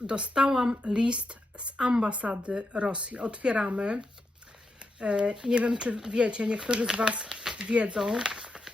dostałam list z ambasady Rosji. Otwieramy. E, Nie wiem, czy wiecie, niektórzy z Was wiedzą,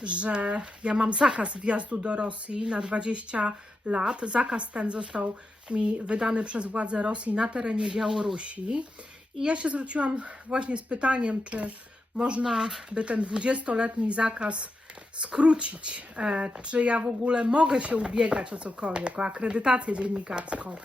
że ja mam zakaz wjazdu do Rosji na 20 lat. Zakaz ten został mi wydany przez władze Rosji na terenie Białorusi. I ja się zwróciłam właśnie z pytaniem, czy można by ten 20-letni zakaz skrócić. E, czy ja w ogóle mogę się ubiegać o cokolwiek, o akredytację dziennikarską?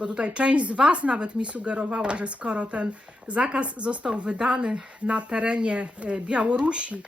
Bo tutaj część z Was nawet mi sugerowała, że skoro ten zakaz został wydany na terenie e, Białorusi,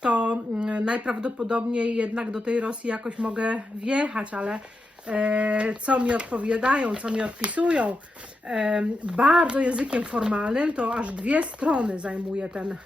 to mm, najprawdopodobniej jednak do tej Rosji jakoś mogę wjechać, ale e, co mi odpowiadają, co mi odpisują, e, bardzo językiem formalnym, to aż dwie strony zajmuje ten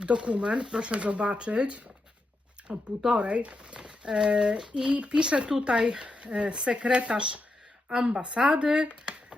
dokument, proszę zobaczyć, o półtorej. E, I pisze tutaj sekretarz ambasady,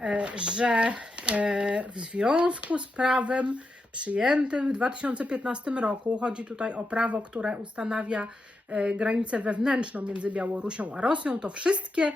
e, że e, w związku z prawem przyjętym w 2015 roku, chodzi tutaj o prawo, które ustanawia e, granicę wewnętrzną między Białorusią a Rosją, to wszystkie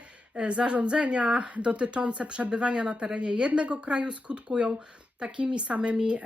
zarządzenia dotyczące przebywania na terenie jednego kraju skutkują takimi samymi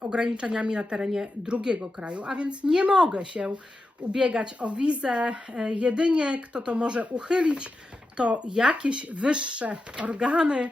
ograniczeniami na terenie drugiego kraju, a więc nie mogę się ubiegać o wizę. E, Jedynie kto to może uchylić, to jakieś wyższe organy.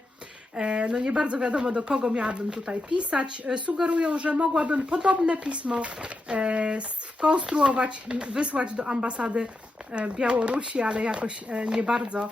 E, No nie bardzo wiadomo, do kogo miałabym tutaj pisać. E, Sugerują, że mogłabym podobne pismo skonstruować, wysłać do ambasady Białorusi, ale jakoś nie bardzo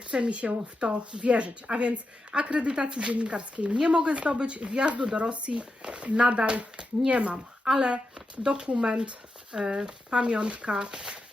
chce mi się w to wierzyć. A więc akredytacji dziennikarskiej nie mogę zdobyć, wjazdu do Rosji nadal nie mam, ale dokument, e, pamiątka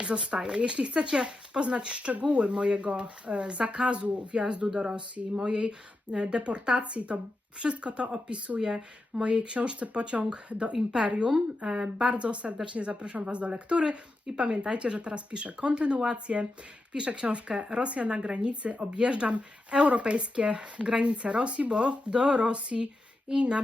zostaje. Jeśli chcecie poznać szczegóły mojego e, zakazu wjazdu do Rosji, mojej e, deportacji, to wszystko to opisuję w mojej książce Pociąg do Imperium. Bardzo serdecznie zapraszam Was do lektury i pamiętajcie, że teraz piszę kontynuację. Piszę książkę Rosja na granicy. Objeżdżam europejskie granice Rosji, bo do Rosji i na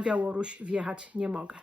Białoruś wjechać nie mogę.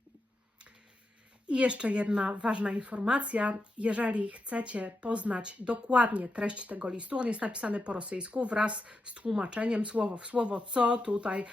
I jeszcze jedna ważna informacja. Jeżeli chcecie poznać dokładnie treść tego listu, on jest napisany po rosyjsku wraz z tłumaczeniem słowo w słowo, co tutaj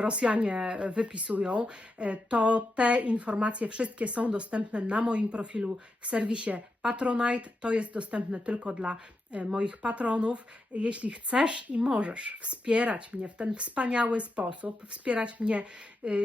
Rosjanie wypisują, e, to te informacje wszystkie są dostępne na moim profilu w serwisie Patronite. To jest dostępne tylko dla e, moich patronów. Jeśli chcesz i możesz wspierać mnie w ten wspaniały sposób, wspierać mnie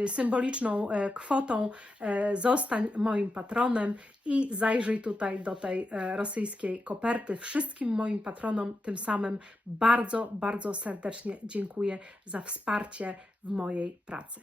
symboliczną e, kwotą, e, zostań moim patronem i zajrzyj tutaj do tej e, rosyjskiej koperty. Wszystkim moim patronom tym samym bardzo, bardzo serdecznie dziękuję za wsparcie w mojej pracy.